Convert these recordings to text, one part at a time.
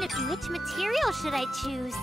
Which material should I choose?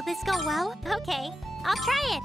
Will this go well? Okay, I'll try it.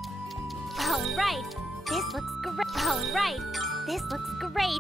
All right, this looks great. All right, this looks great.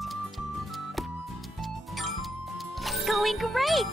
Going great!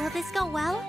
Will this go well?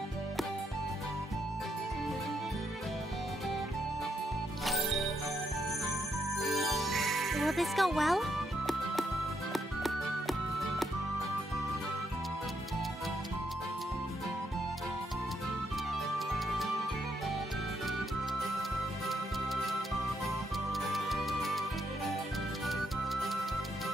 Will this go well?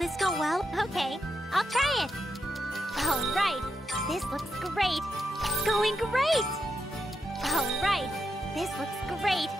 This go well? Okay, I'll try it. All right, this looks great. Going great! All right, this looks great.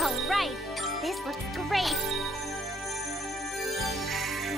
All right, this looks great.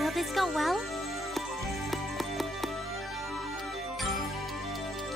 Will this go well?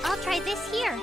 I'll try this here.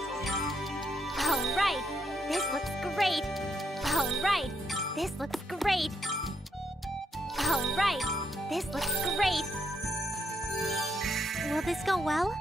All right, this looks great. All right, this looks great. All right, this looks great. Will this go well?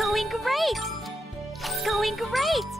Going great! Going great!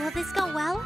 Will this go well?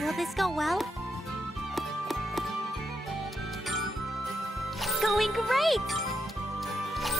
Will this go well? Going great!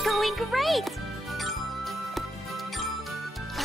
Going great!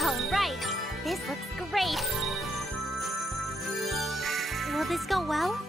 All right, this looks great. Will this go well?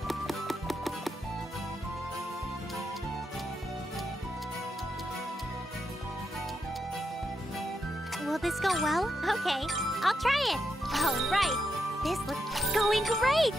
Well? Okay, I'll try it. All right, this looks going great.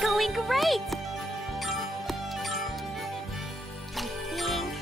Going great. I think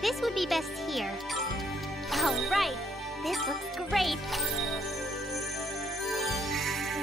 this would be best here. All right, this looks great.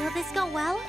Will this go well?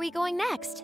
We going next?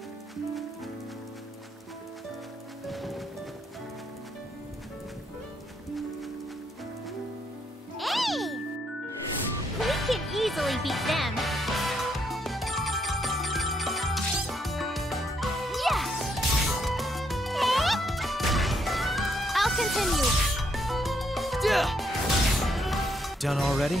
Done already?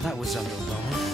That was underwhelming.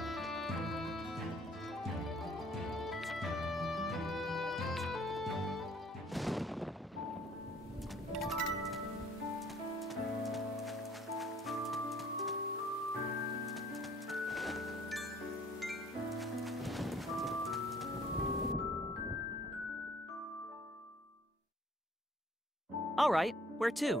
All right, where to?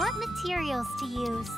What materials to use?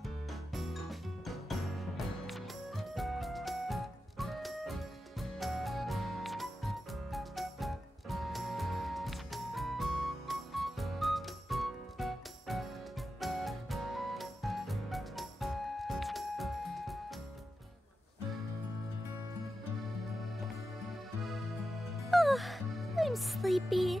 I'm sleepy.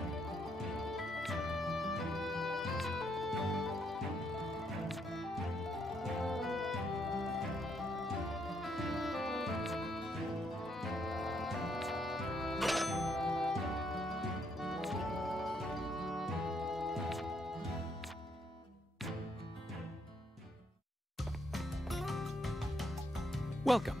Welcome.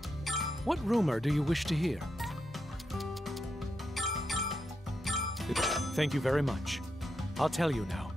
What rumor do you wish to hear? Thank you very much. I'll tell you now.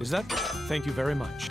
Is that? Thank you very much.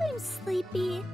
I'm sleepy,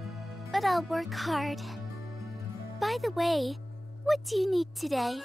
but I'll work hard. By the way, what do you need today?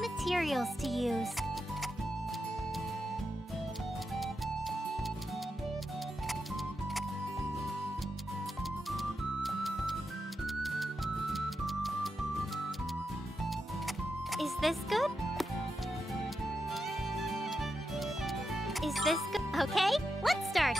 Materials to use? Is this good? Is this good? Okay, let's start.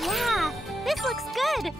Yeah, this looks good.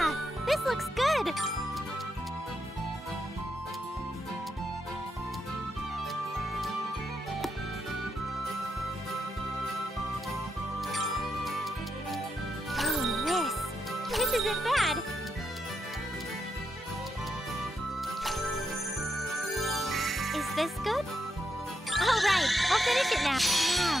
All right, I'll finish it now. Now,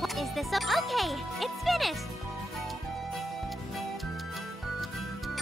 what is this? o- Okay, it's finished.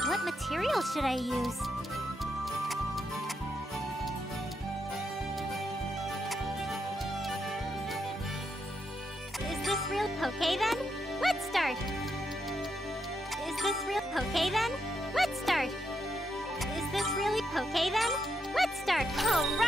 What material should I use? Is this real poke then? Let's start. Is this real poke then? Let's start. Is this really poke then? Let's start. All right.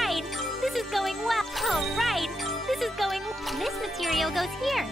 Going well. All right. This is going. This material goes here.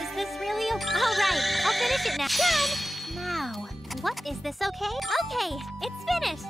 Is this really? All right. I'll finish it now. Done. Now, what is this? Okay. Okay. It's finished.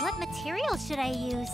What material should I use?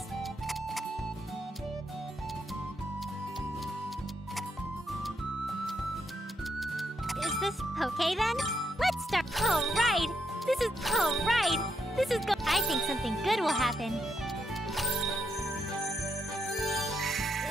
Is this okay then? Let's start. All right. This is all right. This is go. I think something good will happen.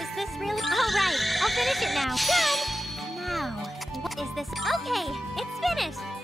Is this really? All right. I'll finish it now. Done. Now, what is this? Okay, it's finished.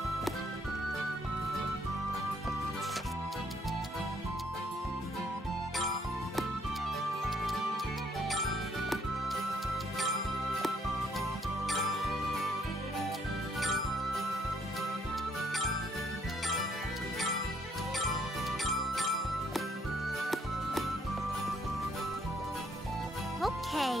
Okay,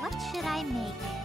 what should I make?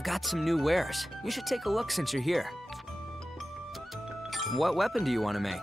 I've got some new wares. You should take a look since you're here. What weapon do you want to make?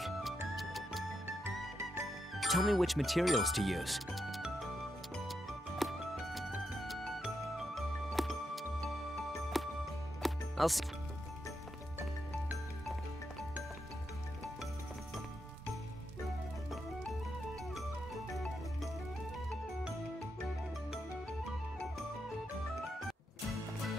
Tell me which materials to use. I'll see.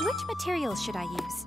Which materials should I use?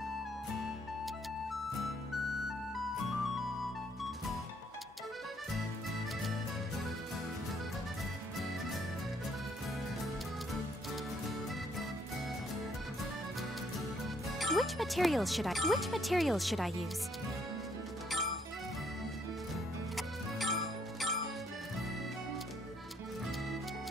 Which materials should I Which materials should I use?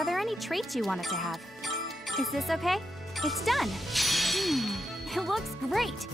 Are there any traits you wanted to have? Is this okay? It's done. Hmm, it looks great.